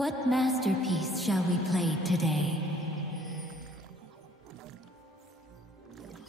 What masterpiece shall we play today?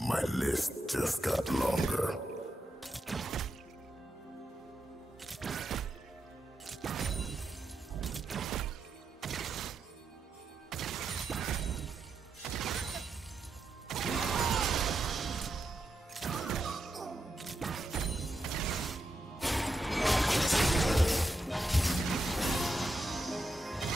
My list just got longer.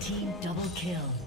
Team double kill.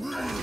Woo!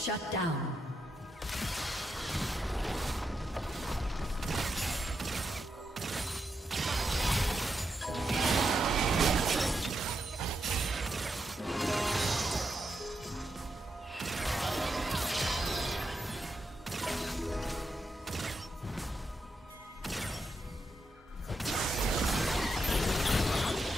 Shut down.